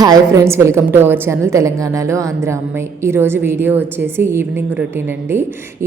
Hi friends welcome to our channel తెలంగాణలో ఆంధ్ర అమ్మాయి. ఈరోజు వీడియో వచ్చేసి ఈవినింగ్ రొటీన్ అండి.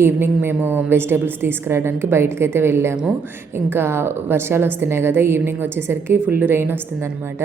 ఈవినింగ్ మేము వెజిటేబుల్స్ తీసుకురావడానికి బయటకైతే అయితే వెళ్ళాము. ఇంకా వర్షాలు వస్తున్నాయి కదా ఈవినింగ్ వచ్చేసరికి ఫుల్ రెయిన్ వస్తుందనమాట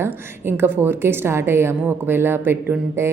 ఇంకా ఫోర్కే స్టార్ట్ అయ్యాము. ఒకవేళ పెట్టుంటే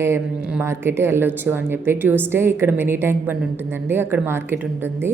మార్కెట్ వెళ్ళొచ్చు అని చెప్పి ట్యూస్డే ఇక్కడ మినీ ట్యాంక్ బండ్ ఉంటుందండి అక్కడ మార్కెట్ ఉంటుంది.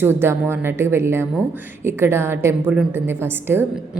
చూద్దాము అన్నట్టుగా వెళ్ళాము. ఇక్కడ టెంపుల్ ఉంటుంది ఫస్ట్.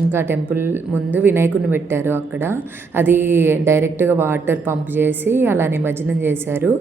ఇంకా టెంపుల్ ముందు వినాయకుడిని పెట్టారు అక్కడ. అది డైరెక్ట్గా వాటర్ పంప్ చేసి అలా నిమజ్జనం చేశారు.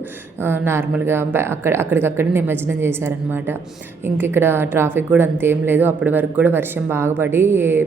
నార్మల్గా అక్కడ అక్కడికక్కడే నిమజ్జనం చేశారనమాట ఇంక ఇక్కడ ట్రాఫిక్ కూడా అంతేం లేదు. అప్పటి వరకు కూడా వర్షం బాగా పడి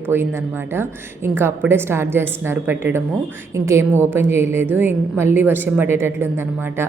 పోయిందనమాట ఇంకా అప్పుడే స్టార్ట్ చేస్తున్నారు పెట్టడము. ఇంకేం ఓపెన్ చేయలేదు. మళ్ళీ వర్షం పడేటట్లు ఉందనమాట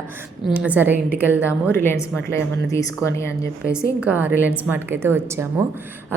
సరే ఇంటికి వెళ్దాము రిలయన్స్ మట్లో ఏమన్నా తీసుకొని అని చెప్పేసి ఇంకా రిలయన్స్ మార్ట్కి అయితే వచ్చాము.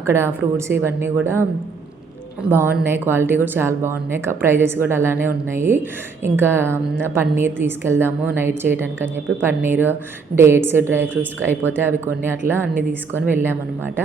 అక్కడ ఫ్రూట్స్ ఇవన్నీ కూడా బాగున్నాయి. క్వాలిటీ కూడా చాలా బాగున్నాయి. ప్రైజెస్ కూడా అలానే ఉన్నాయి. ఇంకా పన్నీర్ తీసుకెళ్దాము నైట్ చేయడానికి అని చెప్పి పన్నీర్ డేట్స్ డ్రై ఫ్రూట్స్ అయిపోతే అవి కొన్ని అట్లా అన్నీ తీసుకొని వెళ్ళామన్నమాట.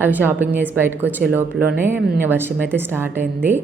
అవి షాపింగ్ చేసి బయటకు వచ్చే లోపలనే వర్షం అయితే స్టార్ట్ అయింది.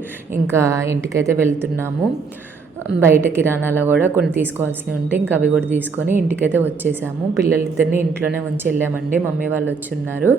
ఇంకా ఇంటికైతే వెళ్తున్నాము. బయట కిరాణాలో కూడా కొన్ని తీసుకోవాల్సినవి ఉంటే ఇంకా అవి కూడా తీసుకొని ఇంటికైతే వచ్చేసాము. పిల్లలిద్దరిని ఇంట్లోనే ఉంచి వెళ్ళామండి. మమ్మీ వాళ్ళు వచ్చిన్నారు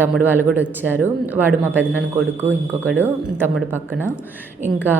తమ్ముడు వాళ్ళు కూడా వచ్చారు. వాడు మా పెదనాన్న కొడుకు ఇంకొకడు తమ్ముడు పక్కన. ఇంకా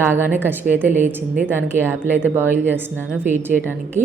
రాగానే కసివి అయితే లేచింది. దానికి యాపిల్ అయితే బాయిల్ చేస్తున్నాను ఫీడ్ చేయడానికి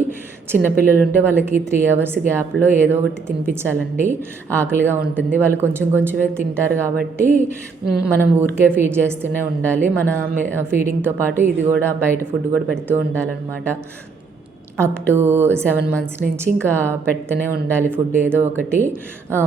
చిన్నపిల్లలు ఉంటే వాళ్ళకి త్రీ అవర్స్ గ్యాప్లో ఏదో ఒకటి తినిపించాలండి. ఆకలిగా ఉంటుంది. వాళ్ళు కొంచెం కొంచెమే తింటారు కాబట్టి మనం ఊరికే ఫీడ్ చేస్తూనే ఉండాలి. మన ఫీడింగ్తో పాటు ఇది కూడా బయట ఫుడ్ కూడా పెడుతూ ఉండాలన్నమాట. అప్ టు సెవెన్ మంత్స్ నుంచి ఇంకా పెడుతూనే ఉండాలి ఫుడ్ ఏదో ఒకటి.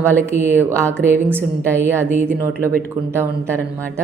వాళ్ళకి ఆ క్రేవింగ్స్ ఉంటాయి అది ఇది నోట్లో పెట్టుకుంటూ ఉంటారనమాట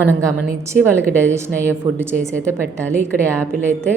మనం గమనించి వాళ్ళకి డైజెషన్ అయ్యే ఫుడ్ చేసి అయితే పెట్టాలి. ఇక్కడ యాపిల్ అయితే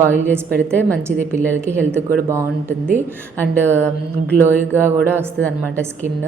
బాయిల్ చేసి పెడితే మంచిది పిల్లలకి హెల్త్కి కూడా బాగుంటుంది. అండ్ గ్లోయిగా కూడా వస్తుంది అనమాట స్కిన్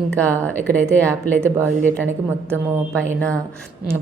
ఇంకా ఇక్కడైతే యాపిల్ అయితే బాయిల్ చేయడానికి మొత్తము పైన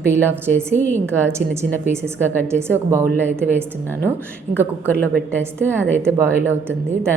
పీల్ ఆఫ్ చేసి ఇంకా చిన్న చిన్న పీసెస్గా కట్ చేసి ఒక బౌల్లో అయితే వేస్తున్నాను. ఇంకా కుక్కర్లో కుక్కర్లో పెట్టేస్తే అదైతే బాయిల్ అవుతుంది. దా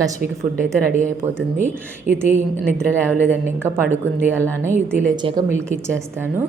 కశ్వికి ఫుడ్ అయితే రెడీ అయిపోతుంది. ఇది నిద్ర లేవలేదండి ఇంకా పడుకుంది అలానే. ఇది లేచాక మిల్క్ ఇచ్చేస్తాను.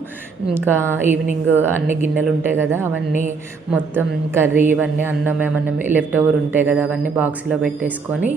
ఇంకా ఈవినింగ్ అన్ని గిన్నెలు ఉంటాయి కదా అవన్నీ మొత్తం కర్రీ ఇవన్నీ అన్నం ఏమన్నా లెఫ్ట్ ఓవర్ ఉంటాయి కదా అవన్నీ బాక్స్లో పెట్టేసుకొని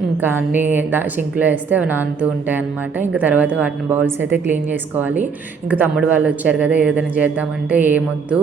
ఇంకా అన్నీ దా సింక్లో వేస్తే అవి నానుతూ ఉంటాయి అనమాట ఇంకా తర్వాత వాటిని బౌల్స్ అయితే క్లీన్ చేసుకోవాలి. ఇంకా తమ్ముడు వాళ్ళు వచ్చారు కదా ఏదైనా చేద్దామంటే ఏమొద్దు.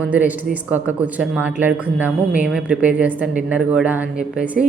ముందు రెస్ట్ తీసుకోక కూర్చొని మాట్లాడుకుందాము. మేమే ప్రిపేర్ చేస్తాం డిన్నర్ కూడా అని చెప్పేసి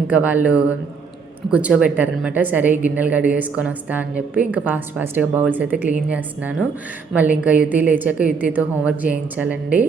ఇంకా వాళ్ళు కూర్చోబెట్టారనమాట. సరే గిన్నెలు కడిగేసుకొని వస్తా అని చెప్పి ఇంకా ఫాస్ట్ ఫాస్ట్గా బౌల్స్ అయితే క్లీన్ చేస్తున్నాను. మళ్ళీ ఇంకా యుతి లేచాక యుతితో హోంవర్క్ చేయించాలండి.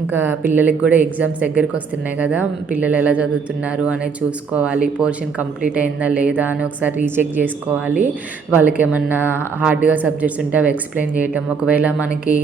ఇంకా పిల్లలకి కూడా ఎగ్జామ్స్ దగ్గరికి వస్తున్నాయి కదా. పిల్లలు ఎలా చదువుతున్నారు అనేది చూసుకోవాలి. పోర్షన్ కంప్లీట్ అయిందా లేదా అని ఒకసారి రీచెక్ చేసుకోవాలి. వాళ్ళకి ఏమన్నా హార్డ్గా సబ్జెక్ట్స్ ఉంటే అవి ఎక్స్ప్లెయిన్ చేయటం. ఒకవేళ మనకి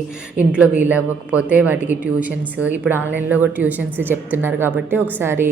ఇంట్లో వీలవ్వకపోతే వాటికి ట్యూషన్స్. ఇప్పుడు ఆన్లైన్లో కూడా ట్యూషన్స్ చెప్తున్నారు కాబట్టి ఒకసారి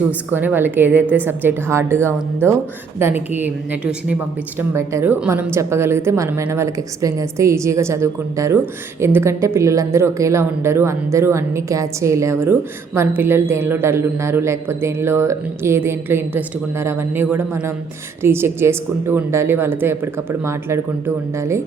చూసుకొని వాళ్ళకి ఏదైతే సబ్జెక్ట్ హార్డ్గా ఉందో దానికి ట్యూషన్కి పంపించడం బెటరు. మనం చెప్పగలిగితే మనమైనా వాళ్ళకి ఎక్స్ప్లెయిన్ చేస్తే ఈజీగా చదువుకుంటారు. ఎందుకంటే పిల్లలందరూ ఒకేలా ఉండరు. అందరూ అన్నీ క్యాచ్ చేయలేవరు మన పిల్లలు దేనిలో డల్ ఉన్నారు? లేకపోతే దేనిలో ఏ దేంట్లో ఇంట్రెస్ట్గా ఉన్నారు? అవన్నీ కూడా మనం రీచెక్ చేసుకుంటూ ఉండాలి. వాళ్ళతో ఎప్పటికప్పుడు మాట్లాడుకుంటూ ఉండాలి.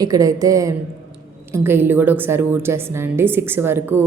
ఇక్కడైతే ఇంకా ఇల్లు కూడా ఒకసారి ఊడ్చేస్తున్నానండి సిక్స్ వరకు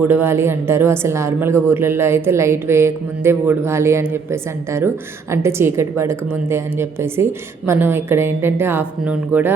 ఊడవాలి అంటారు. అసలు నార్మల్గా ఊర్లలో అయితే లైట్ వేయకముందే ఊడవాలి అని చెప్పేసి అంటారు. అంటే చీకటి పడక ముందే అని చెప్పేసి. మనం ఇక్కడ ఏంటంటే ఆఫ్టర్నూన్ కూడా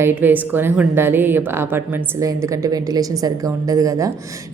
లైట్ వేసుకొని ఉండాలి అపార్ట్మెంట్స్లో. ఎందుకంటే వెంటిలేషన్ సరిగ్గా ఉండదు కదా.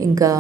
ఇంకా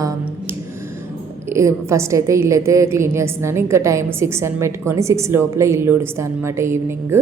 ఫస్ట్ అయితే ఇల్లు అయితే క్లీన్ చేస్తున్నాను. ఇంకా టైం సిక్స్ అని పెట్టుకొని సిక్స్ లోపల ఇల్లు ఊడుస్తాను అనమాట ఈవినింగ్.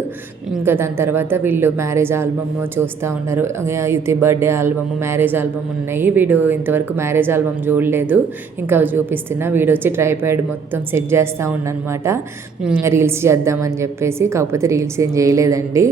ఇంకా దాని తర్వాత వీళ్ళు మ్యారేజ్ ఆల్బమ్ చూస్తూ ఉన్నారు. Yuthi birthday album marriage album ఉన్నాయి. వీడు ఇంతవరకు మ్యారేజ్ ఆల్బమ్ చూడలేదు. ఇంకా అవి చూపిస్తున్నా. వీడు వచ్చి ట్రైపాడ్ మొత్తం సెట్ చేస్తూ అనమాట రీల్స్ చేద్దామని చెప్పేసి. కాకపోతే రీల్స్ ఏం చేయలేదండి.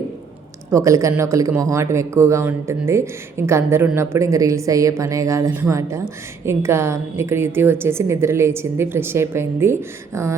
ఒకరికన్నా ఒకరికి మొహమాటం ఎక్కువగా ఉంటుంది. ఇంకా అందరు ఉన్నప్పుడు ఇంకా రీల్స్ అయ్యే పనే కాదనమాట ఇంకా ఇక్కడ యుతి వచ్చేసి నిద్ర లేచింది ఫ్రెష్ అయిపోయింది.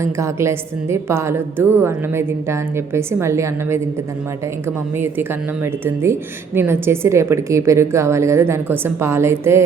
ఇంకా ఆకలేస్తుంది పాలొద్దు అన్నమే తింటా అని చెప్పేసి మళ్ళీ అన్నమే తింటుంది అనమాట ఇంకా మమ్మీ యుతికి అన్నం పెడుతుంది. నేను వచ్చేసి రేపటికి పెరుగు కావాలి కదా దానికోసం పాలైతే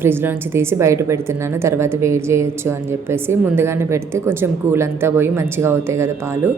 ఫ్రిడ్జ్లో నుంచి తీసి బయట పెడుతున్నాను. తర్వాత వేడి చేయొచ్చు అని చెప్పేసి ముందుగానే పెడితే కొంచెం కూల్ అంతా పోయి మంచిగా అవుతాయి కదా పాలు.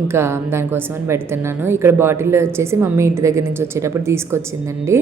ఇంకా దానికోసం అని పెడుతున్నాను. ఇక్కడ బాటిల్లో వచ్చేసి మమ్మీ ఇంటి దగ్గర నుంచి వచ్చేటప్పుడు తీసుకొచ్చిందండి.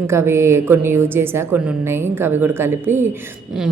ఇంకా అవి కొన్ని యూజ్ చేసా కొన్ని ఉన్నాయి. ఇంకా అవి కూడా కలిపి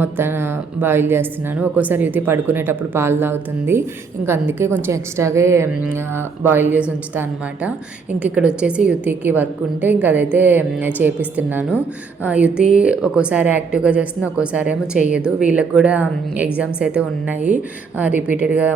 మొత్తం బాయిల్ చేస్తున్నాను. ఒక్కోసారి యుతి పడుకునేటప్పుడు పాలు తాగుతుంది. ఇంకా అందుకే కొంచెం ఎక్స్ట్రాగా బాయిల్ చేసి ఉంచుతాను అనమాట ఇంక ఇక్కడ వచ్చేసి యుతికి వర్క్ ఉంటే ఇంకా అదైతే చేపిస్తున్నాను. యుతి ఒక్కోసారి యాక్టివ్గా చేస్తుంది ఒక్కోసారి ఏమో చేయదు వీళ్ళకి కూడా ఎగ్జామ్స్ అయితే ఉన్నాయి. రిపీటెడ్గా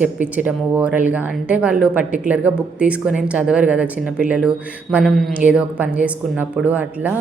చెప్పించడము ఓవరల్గా అంటే వాళ్ళు పర్టికులర్గా బుక్ తీసుకొని ఏం చదవరు కదా చిన్నపిల్లలు. మనం ఏదో ఒక పని చేసుకున్నప్పుడు అట్లా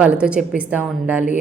వాళ్ళతో చెప్పిస్తూ ఉండాలి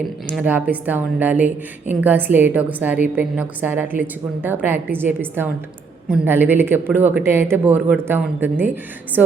రాపిస్తూ ఉండాలి. ఇంకా స్లేట్ ఒకసారి పెన్ ఒకసారి అట్లా ఇచ్చుకుంటా ప్రాక్టీస్ చేపిస్తూ ఉంటాం ఉండాలి. వీళ్ళకి ఎప్పుడు ఒకటే అయితే బోర్ కొడుతూ ఉంటుంది. సో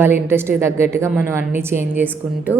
వాళ్ళ ఇంట్రెస్ట్కి తగ్గట్టుగా మనం అన్నీ చేంజ్ చేసుకుంటూ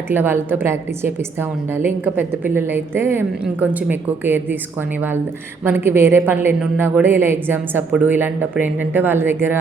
అట్లా వాళ్ళతో ప్రాక్టీస్ చేపిస్తూ ఉండాలి. ఇంకా పెద్ద పిల్లలు అయితే ఇంకొంచెం ఎక్కువ కేర్ తీసుకొని వాళ్ళ మనకి వేరే పనులు ఎన్ని ఉన్నా కూడా ఇలా ఎగ్జామ్స్ అప్పుడు ఇలాంటప్పుడు ఏంటంటే వాళ్ళ దగ్గర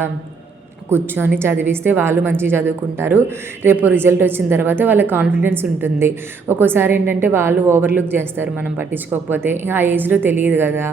కూర్చొని చదివిస్తే వాళ్ళు మంచిగా చదువుకుంటారు. రేపు రిజల్ట్ వచ్చిన తర్వాత వాళ్ళ కాన్ఫిడెన్స్ ఉంటుంది. ఒక్కోసారి ఏంటంటే వాళ్ళు ఓవర్లుక్ చేస్తారు మనం పట్టించుకోకపోతే. ఆ ఏజ్లో తెలియదు కదా.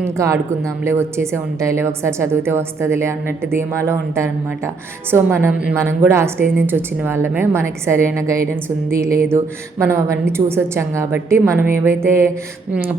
ఇంకా ఆడుకుందాంలే వచ్చేసే ఉంటాయిలే ఒకసారి చదివితే వస్తుందిలే అన్నట్టు ధీమాలో ఉంటారనమాట సో మనం మనం కూడా ఆ స్టేజ్ నుంచి వచ్చిన వాళ్ళమే. మనకి సరైన గైడెన్స్ ఉంది లేదు. మనం అవన్నీ చూసి వచ్చాం కాబట్టి మనం ఏవైతే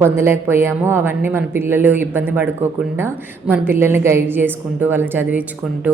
పొందలేకపోయామో అవన్నీ మన పిల్లలు ఇబ్బంది పడుకోకుండా మన పిల్లల్ని గైడ్ చేసుకుంటూ వాళ్ళని చదివించుకుంటూ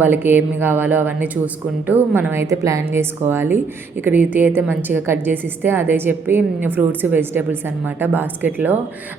వాళ్ళకి ఏమి కావాలో అవన్నీ చూసుకుంటూ మనమైతే ప్లాన్ చేసుకోవాలి. ఇక్కడ ఇది అయితే మంచిగా కట్ చేసి ఇస్తే అదే చెప్పి ఫ్రూట్స్ వెజిటేబుల్స్ అనమాట బాస్కెట్లో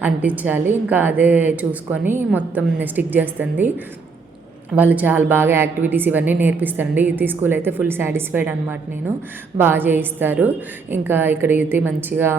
అంటించాలి. ఇంకా అదే చూసుకొని మొత్తం స్టిక్ చేస్తుంది. వాళ్ళు చాలా బాగా యాక్టివిటీస్ ఇవన్నీ నేర్పిస్తారండి. యుతి స్కూల్ అయితే ఫుల్ సాటిస్ఫైడ్ అనమాట నేను. బాగా చేయిస్తారు. ఇంకా ఇక్కడ యుతి మంచిగా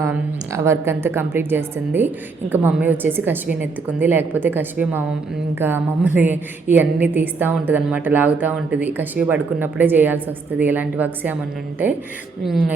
వర్క్ అంతా కంప్లీట్ చేస్తుంది. ఇంకా మమ్మీ వచ్చేసి కశ్విని ఎత్తుకుంది. లేకపోతే కశ్వి మా ఇంకా మమ్మల్ని ఇవన్నీ తీస్తూ ఉంటుంది అనమాట లాగుతూ ఉంటుంది. కశ్వి పడుకున్నప్పుడే చేయాల్సి వస్తుంది ఇలాంటి వర్క్స్ ఏమన్నా ఉంటే.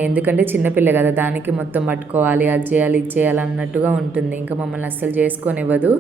ఎందుకంటే చిన్నపిల్ల కదా దానికి మొత్తం పట్టుకోవాలి అది చేయాలి ఇది చేయాలి అన్నట్టుగా ఉంటుంది. ఇంకా మమ్మల్ని అస్సలు చేసుకొని ఇవ్వదు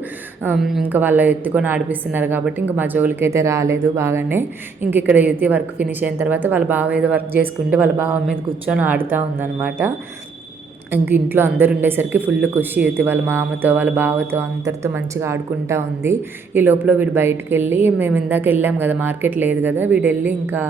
ఇంకా వాళ్ళు ఎత్తుకొని ఆడిపిస్తున్నారు కాబట్టి ఇంకా మా జోలికైతే రాలేదు బాగానే. ఇంక ఇక్కడ యుతి వర్క్ ఫినిష్ అయిన తర్వాత వాళ్ళ బావ ఏదో వర్క్ చేసుకుంటే వాళ్ళ బావ మీద కూర్చొని ఆడుతూ ఉందన్నమాట. ఇంక ఇంట్లో అందరు ఉండేసరికి ఫుల్ ఖుషి. అవుతుంది వాళ్ళ మామతో వాళ్ళ బావతో అందరితో మంచిగా ఆడుకుంటా ఉంది. ఈ లోపల వీడు బయటకు వెళ్ళి మేము ఇందాక వెళ్ళాం కదా మార్కెట్ లేదు కదా వీడు వెళ్ళి ఇంకా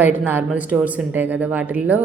బయట నార్మల్ స్టోర్స్ ఉంటాయి కదా వాటిల్లో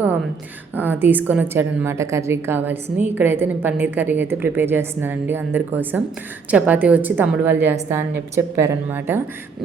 తీసుకొని వచ్చాడనమాట కర్రీకి కావాల్సినవి. ఇక్కడైతే నేను పన్నీర్ కర్రీ అయితే ప్రిపేర్ చేస్తున్నానండి అందరి కోసం. చపాతీ వచ్చి తమ్ముడు వాళ్ళు చేస్తా అని చెప్పి చెప్పారనమాట.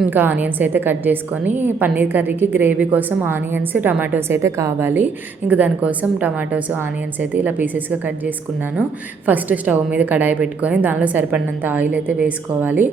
ఇంకా ఆనియన్స్ అయితే కట్ చేసుకొని పన్నీర్ కర్రీకి గ్రేవీ కోసం ఆనియన్స్ టమాటోస్ అయితే కావాలి. ఇంకా దానికోసం టమాటోస్ ఆనియన్స్ అయితే ఇలా పీసెస్ పీసెస్గా కట్ చేసుకున్నాను. ఫస్ట్ స్టవ్ మీద కడాయి పెట్టుకొని దానిలో సరిపడినంత ఆయిల్ అయితే వేసుకోవాలి.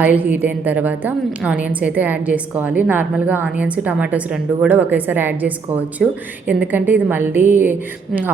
ఆయిల్ హీట్ అయిన తర్వాత ఆనియన్స్ అయితే యాడ్ చేసుకోవాలి. నార్మల్గా ఆనియన్స్ టమాటోస్ రెండు కూడా ఒకేసారి యాడ్ చేసుకోవచ్చు. ఎందుకంటే ఇది మళ్ళీ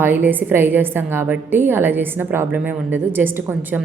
ఆయిల్ వేసి ఫ్రై చేస్తాం కాబట్టి అలా చేసిన ప్రాబ్లమే ఉండదు. జస్ట్ కొంచెం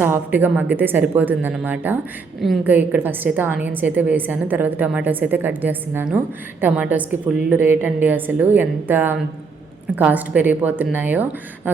సాఫ్ట్గా మగ్గితే సరిపోతుంది అనమాట ఇంకా ఇక్కడ ఫస్ట్ అయితే ఆనియన్స్ అయితే వేసాను. తర్వాత టమాటోస్ అయితే కట్ చేస్తున్నాను. టమాటోస్కి ఫుల్ రేట్ అండి అసలు. ఎంత కాస్ట్ పెరిగిపోతున్నాయో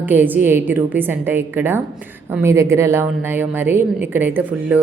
కేజీ ఎయిటీ రూపీస్ అంటే ఇక్కడ. మీ దగ్గర ఎలా ఉన్నాయో మరి. ఇక్కడైతే ఫుల్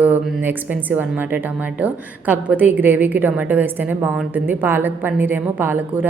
ఎక్స్పెన్సివ్ అనమాట టమాటో. కాకపోతే ఈ గ్రేవీకి టమాటో వేస్తేనే బాగుంటుంది. పాలక్ పన్నీర్ ఏమో పాలకూర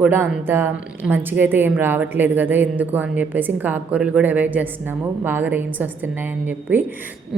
కూడా అంత మంచిగా అయితే ఏం రావట్లేదు కదా ఎందుకు అని చెప్పేసి ఇంకా ఆకుకూరలు కూడా అవాయిడ్ చేస్తున్నాము. బాగా రెయిన్స్ వస్తున్నాయి అని చెప్పి.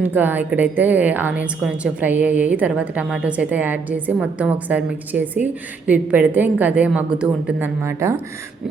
ఇంకా ఇక్కడైతే ఆనియన్స్ కొంచెం ఫ్రై అయ్యాయి. తర్వాత టమాటోస్ అయితే యాడ్ చేసి మొత్తం ఒకసారి మిక్స్ చేసి లిడ్ పెడితే ఇంకా అదే మగ్గుతూ ఉంటుందన్నమాట.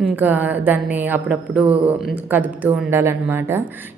ఇంకా దాన్ని అప్పుడప్పుడు కదుపుతూ ఉండాలన్నమాట.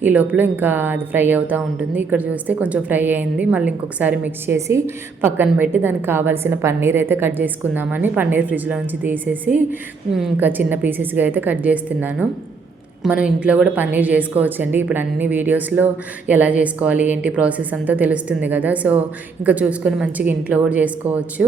ఈ లోపల ఇంకా అది ఫ్రై అవుతూ ఉంటుంది. ఇక్కడ చూస్తే కొంచెం ఫ్రై అయింది. మళ్ళీ ఇంకొకసారి మిక్స్ చేసి పక్కన పెట్టి దానికి కావాల్సిన పన్నీర్ అయితే కట్ చేసుకుందామని పన్నీర్ ఫ్రిడ్జ్లో నుంచి తీసేసి ఇంకా చిన్న పీసెస్గా అయితే కట్ చేస్తున్నాను. మనం ఇంట్లో కూడా పన్నీర్ చేసుకోవచ్చు అండి ఇప్పుడు అన్ని వీడియోస్లో ఎలా చేసుకోవాలి ఏంటి ప్రాసెస్ అంతా తెలుస్తుంది కదా. సో ఇంకా చూసుకొని మంచిగా ఇంట్లో కూడా చేసుకోవచ్చు.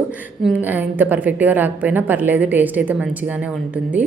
ఇంత పర్ఫెక్ట్గా రాకపోయినా పర్లేదు టేస్ట్ అయితే మంచిగానే ఉంటుంది.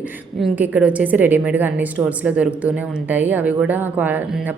ఇంక ఇక్కడ వచ్చేసి రెడీమేడ్గా అన్ని స్టోర్స్లో దొరుకుతూనే ఉంటాయి. అవి కూడా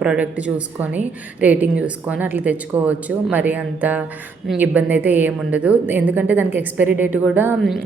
ప్రోడక్ట్ చూసుకొని రేటింగ్ చూసుకొని అట్లా తెచ్చుకోవచ్చు. మరి అంత ఇబ్బంది అయితే ఏముండదు ఎందుకంటే దానికి ఎక్స్పైరీ డేట్ కూడా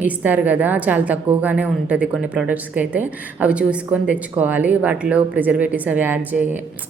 ఇస్తారు కదా. చాలా తక్కువగానే ఉంటుంది కొన్ని ప్రోడక్ట్స్కి అయితే అవి చూసుకొని తెచ్చుకోవాలి. వాటి వాటిలో ప్రిజర్వేటివ్స్ అవి యాడ్ చే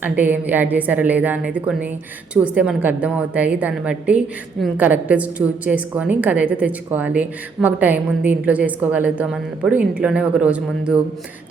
అంటే ఏం యాడ్ చేశారా లేదా అనేది కొన్ని చూస్తే మనకు అర్థమవుతాయి. దాన్ని బట్టి కరెక్ట్ చూజ్ చేసుకొని ఇంకా అదైతే తెచ్చుకోవాలి. మాకు టైం ఉంది ఇంట్లో చేసుకోగలుగుతాం అన్నప్పుడు ఇంట్లోనే ఒక రోజు ముందు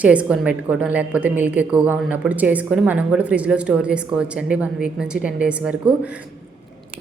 చేసుకొని పెట్టుకోవడం లేకపోతే మిల్క్ ఎక్కువగా ఉన్నప్పుడు చేసుకొని మనం కూడా ఫ్రిడ్జ్లో స్టోర్ చేసుకోవచ్చండి. వన్ వీక్ నుంచి టెన్ డేస్ వరకు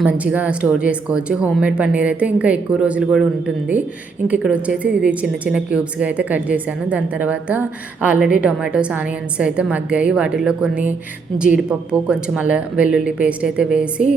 మంచిగా స్టోర్ చేసుకోవచ్చు. హోమ్ మేడ్ పన్నీర్ అయితే ఇంకా ఎక్కువ రోజులు కూడా ఉంటుంది. ఇంక ఇక్కడ వచ్చేసి ఇది చిన్న చిన్న క్యూబ్స్గా అయితే కట్ చేశాను. దాని తర్వాత ఆల్రెడీ టొమాటోస్ ఆనియన్స్ అయితే మగ్గాయి. వాటిల్లో కొన్ని జీడిపప్పు కొంచెం అలా వెల్లుల్లి పేస్ట్ అయితే వేసి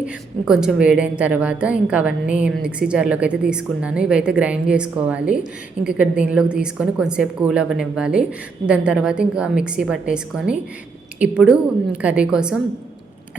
కొంచెం వేడైన తర్వాత ఇంకా అవన్నీ మిక్సీ జార్లోకి అయితే తీసుకున్నాను. ఇవైతే గ్రైండ్ చేసుకోవాలి. ఇంక ఇక్కడ దీనిలోకి తీసుకొని కొంచెంసేపు కూల్ అవ్వనివ్వాలి. దాని తర్వాత ఇంకా మిక్సీ పట్టేసుకొని ఇప్పుడు కర్రీ కోసం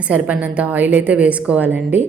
సరిపడినంత ఆయిల్ అయితే వేసుకోవాలండి.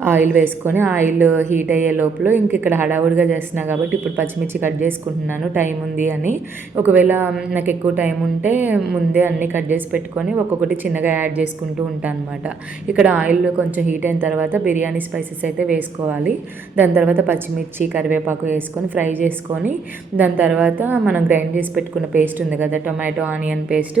ఆయిల్ వేసుకొని ఆయిల్ హీట్ అయ్యే లోపల ఇంక ఇక్కడ హడావుడిగా చేస్తున్నా కాబట్టి ఇప్పుడు పచ్చిమిర్చి కట్ చేసుకుంటున్నాను టైం ఉంది అని. ఒకవేళ నాకు ఎక్కువ టైం ఉంటే ముందే అన్నీ కట్ చేసి పెట్టుకొని ఒక్కొక్కటి చిన్నగా యాడ్ చేసుకుంటూ ఉంటాను అనమాట ఇక్కడ ఆయిల్ కొంచెం హీట్ అయిన తర్వాత బిర్యానీ స్పైసెస్ అయితే వేసుకోవాలి. దాని తర్వాత పచ్చిమిర్చి కరివేపాకు వేసుకొని ఫ్రై చేసుకొని దాని తర్వాత మనం గ్రైండ్ చేసి పెట్టుకున్న పేస్ట్ ఉంది కదా టొమాటో ఆనియన్ పేస్ట్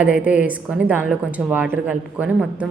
అదైతే వేసుకొని దానిలో కొంచెం వాటర్ కలుపుకొని మొత్తం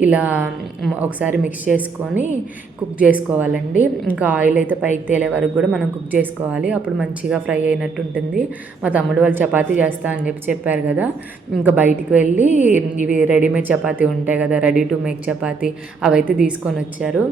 ఇలా ఒకసారి మిక్స్ చేసుకొని కుక్ చేసుకోవాలండి. ఇంకా ఆయిల్ అయితే పైకి తేలే వరకు కూడా మనం కుక్ చేసుకోవాలి. అప్పుడు మంచిగా ఫ్రై అయినట్టు ఉంటుంది. మా తమ్ముడు వాళ్ళు చపాతీ చేస్తా అని చెప్పి చెప్పారు కదా. ఇంకా బయటికి వెళ్ళి ఇవి రెడీమేడ్ చపాతీ ఉంటాయి కదా రెడీ టు మేక్ చపాతీ అవైతే తీసుకొని వచ్చారు.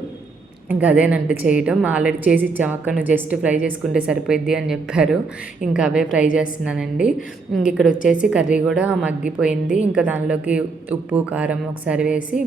ఇంకా అదేనంటే చేయటం. ఆల్రెడీ చేసి ఇచ్చాము అక్క నువ్వు జస్ట్ ఫ్రై చేసుకుంటే సరిపోద్ది అని చెప్పారు. ఇంకా అవే ఫ్రై చేస్తున్నానండి. ఇంక ఇక్కడ వచ్చేసి కర్రీ కూడా మగ్గిపోయింది. ఇంకా దానిలోకి ఉప్పు కారం ఒకసారి వేసి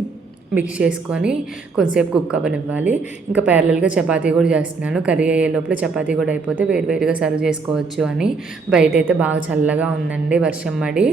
మిక్స్ చేసుకొని కొంతసేపు కుక్ అవ్వనివ్వాలి. ఇంకా ప్యారలల్గా చపాతీ కూడా చేస్తున్నాను. కర్రీ అయ్యే లోపల చపాతీ కూడా అయిపోతే వేడివేడిగా సర్వ్ చేసుకోవచ్చు అని. బయట అయితే బాగా చల్లగా ఉందండి వర్షం పడి.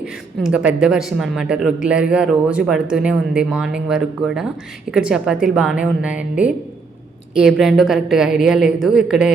ఇంకా పెద్ద వర్షం అనమాట రెగ్యులర్గా రోజు పడుతూనే ఉంది మార్నింగ్ వరకు కూడా. ఇక్కడ చపాతీలు బాగానే ఉన్నాయండి. ఏ బ్రాండో కరెక్ట్గా ఐడియా లేదు. ఇక్కడే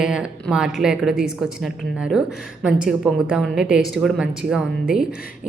మార్ట్లో ఎక్కడో తీసుకొచ్చినట్టున్నారు. మంచిగా పొంగుతూ ఉండే టేస్ట్ కూడా మంచిగా ఉంది.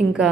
ఇంకా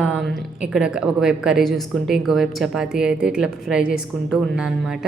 ఇక్కడ ఒకవైపు కర్రీ చూసుకుంటే ఇంకోవైపు చపాతీ అయితే ఇట్లా ఫ్రై చేసుకుంటూ ఉన్నాను అనమాట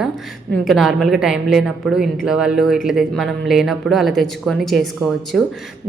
ఇంకా నార్మల్గా టైం లేనప్పుడు ఇంట్లో వాళ్ళు ఇట్లా మనం లేనప్పుడు అలా తెచ్చుకొని చేసుకోవచ్చు.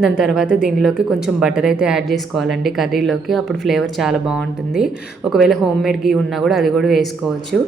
దాని తర్వాత దీనిలోకి కొంచెం బటర్ అయితే యాడ్ చేసుకోవాలండి కర్రీలోకి. అప్పుడు ఫ్లేవర్ చాలా బాగుంటుంది. ఒకవేళ హోమ్ మేడ్ గీ ఉన్నా కూడా అది కూడా వేసుకోవచ్చు.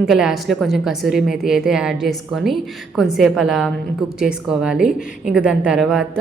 ఇంకా లాస్ట్లో కొంచెం కసూరి మేతి అయితే యాడ్ చేసుకొని కొంతసేపు అలా కుక్ చేసుకోవాలి. ఇంకా దాని తర్వాత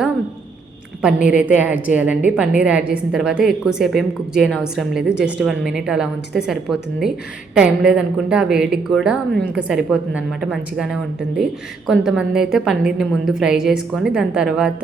పన్నీర్ అయితే యాడ్ చేయాలండి. పన్నీర్ యాడ్ చేసిన తర్వాత ఎక్కువసేపు ఏం కుక్ చేయని అవసరం లేదు. జస్ట్ వన్ మినిట్ అలా ఉంచితే సరిపోతుంది. టైం లేదనుకుంటే ఆ వేడికి కూడా ఇంకా సరిపోతుంది అనమాట మంచిగానే ఉంటుంది. కొంతమంది అయితే పన్నీర్ని ముందు ఫ్రై చేసుకొని దాని తర్వాత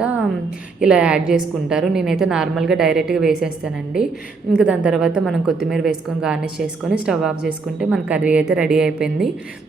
ఇలా యాడ్ చేసుకుంటారు. నేనైతే నార్మల్గా డైరెక్ట్గా వేసేస్తానండి. ఇంకా దాని తర్వాత మనం కొత్తిమీర వేసుకొని గార్నిష్ చేసుకొని స్టవ్ ఆఫ్ చేసుకుంటే మన కర్రీ అయితే రెడీ అయిపోయింది.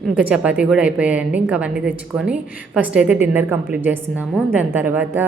ఇంకా చపాతీ కూడా అయిపోయాయండి. ఇంకా అవన్నీ తెచ్చుకొని ఫస్ట్ అయితే డిన్నర్ కంప్లీట్ చేస్తున్నాము. దాని తర్వాత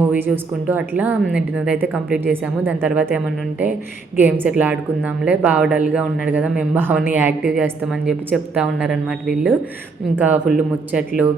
మూవీ చూసుకుంటే చూసుకుంటూ అట్లా డిన్నర్ అయితే కంప్లీట్ చేసాము. దాని తర్వాత ఏమన్నా ఉంటే గేమ్స్ ఎట్లా ఆడుకుందాంలే బాగా డల్గా ఉన్నాడు కదా మేము బావని యాక్టివ్ చేస్తామని చెప్పి చెప్తా ఉన్నారనమాట వీళ్ళు. ఇంకా ఫుల్ ముచ్చట్లు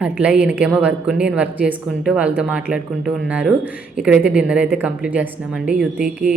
అట్లా ఈయనకేమో వర్క్ ఉండి ఈయన వర్క్ చేసుకుంటూ వాళ్ళతో మాట్లాడుకుంటూ ఉన్నారు. ఇక్కడైతే డిన్నర్ అయితే కంప్లీట్ చేస్తున్నామండి. యుతికి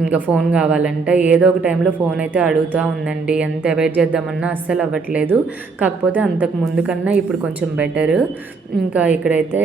ఇంకా ఫోన్ కావాలంట. ఏదో ఒక టైంలో ఫోన్ అయితే అడుగుతూ ఉందండి. ఎంత అవాయిడ్ చేద్దామన్నా అస్సలు అవ్వట్లేదు. కాకపోతే అంతకు ముందు కన్నా ఇప్పుడు కొంచెం బెటర్ ఇంకా ఇక్కడైతే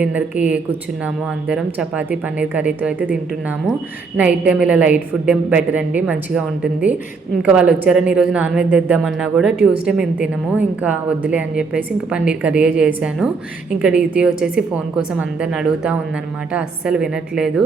డిన్నర్కి కూర్చున్నాము అందరం. చపాతీ పన్నీర్ కర్రీతో అయితే తింటున్నాము. నైట్ టైం ఇలా లైట్ ఫుడ్ బెటర్ అండి. మంచిగా ఉంటుంది. ఇంకా వాళ్ళు వచ్చారని ఈరోజు నాన్ వెజ్ తెద్దామన్నా కూడా ట్యూస్డే మేము తినము. ఇంకా వద్దులే అని చెప్పేసి ఇంకా పన్నీర్ కర్రీ చేశాను ఇంకా డీతి వచ్చేసి ఫోన్ కోసం అందరిని అడుగుతూ ఉందనమాట అస్సలు వినట్లేదు.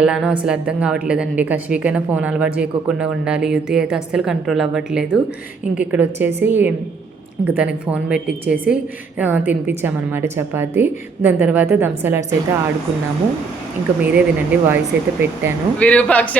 ఎలానో అసలు అర్థం కావట్లేదండి. కశ్వికైనా ఫోన్ అలవాటు చేయకోకుండా ఉండాలి. యుతి అయితే అస్సలు కంట్రోల్ అవ్వట్లేదు. ఇంక ఇక్కడ వచ్చేసి ఇంకా తనకి ఫోన్ పెట్టించేసి తినిపించామన్నమాట చపాతి. దాని తర్వాత దంసలాడ్స్ అయితే ఆడుకున్నాము. ఇంకా మీరే వినండి వాయిస్ అయితే పెట్టాను. విరూపాక్ష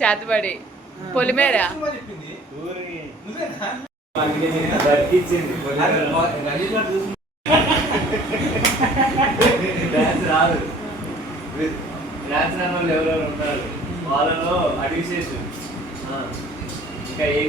చేతబడి పొలిమేర. డాన్స్ రాదు డాన్స్ రాని వాళ్ళు ఎవరెవరు ఉన్నారు వాళ్ళలో అడివిశేషు ఇంకా ఏం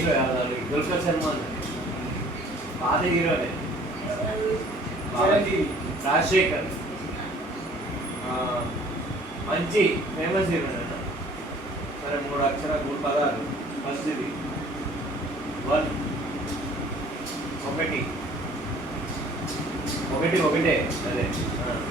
దుల్కర్ సల్మాన్ పాత హీరోనే రాజశేఖర్ మంచి ఫేమస్ హీరో సరే మూడు అక్షర మూడు పదాలు. ఫస్ట్ ఇది వన్. ఒకటి. ఒకటి ఒకటే. అదే. ఆ.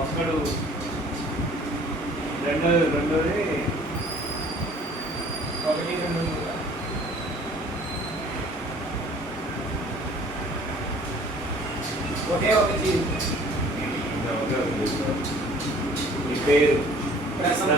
ఒక్కడు రెండోది రెండోది. ఒకటి రెండు ఒకే ఒక. నీ పేరు? ప్రసన్న.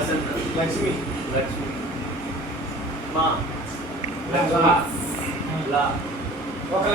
లక్ష్మి. లక్ష్మి. మా. లా. లా. ఒక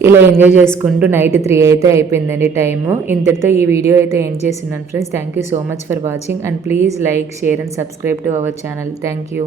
ఇలా ఎంజాయ్ చేసుకుంటూ నైట్ త్రీ అయితే అయిపోయిందండి టైము ఇంతటితో ఈ వీడియో అయితే ఎండ్ చేస్తున్నాను friends thank you so much for watching and please like share and subscribe to our channel thank you